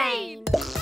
brain.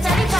在一